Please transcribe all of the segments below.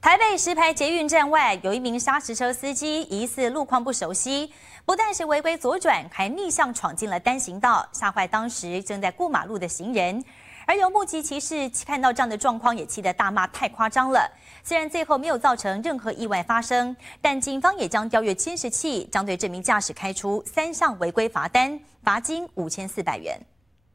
台北石牌捷运站外有一名砂石车司机，疑似路况不熟悉，不但是违规左转，还逆向闯进了单行道，吓坏当时正在过马路的行人。而有目击骑士看到这样的状况，也气得大骂太夸张了。虽然最后没有造成任何意外发生，但警方也将调阅监视器，将对这名驾驶开出三项违规罚单，罚金五千四百元。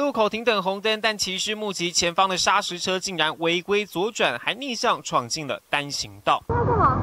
路口停等红灯，但骑士目击前方的砂石车竟然违规左转，还逆向闯进了单行道。哇，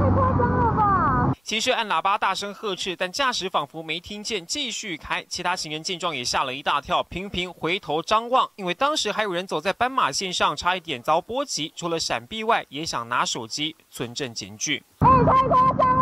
太夸张了吧！骑士按喇叭大声呵斥，但驾驶仿佛没听见，继续开。其他行人见状也吓了一大跳，频频回头张望，因为当时还有人走在斑马线上，差一点遭波及。除了闪避外，也想拿手机存证检举。哎，太夸张！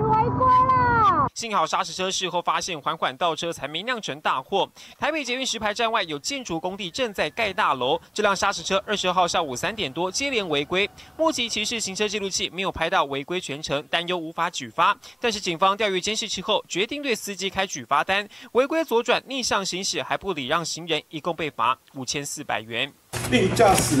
幸好砂石车事后发现缓缓倒车，才没酿成大祸。台北捷运石牌站外有建筑工地正在盖大楼，这辆砂石车二十号下午三点多接连违规，目击骑士行车记录器没有拍到违规全程，担忧无法举发。但是警方调阅监视器后，决定对司机开举发单，违规左转、逆向行驶还不礼让行人，一共被罚五千四百元。并驾驶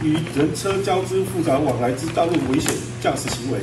与人车交织复杂往来之道路危险驾驶行为，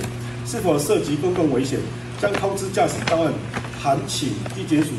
是否涉及公共危险？将通知驾驶档案函请地检署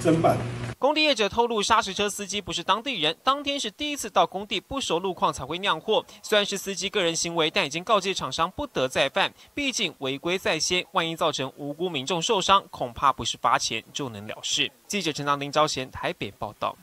侦办。工地业者透露，砂石车司机不是当地人，当天是第一次到工地，不熟路况才会酿祸。虽然是司机个人行为，但已经告诫厂商不得再犯。毕竟违规在先，万一造成无辜民众受伤，恐怕不是罚钱就能了事。记者陈长林、招贤台北报道。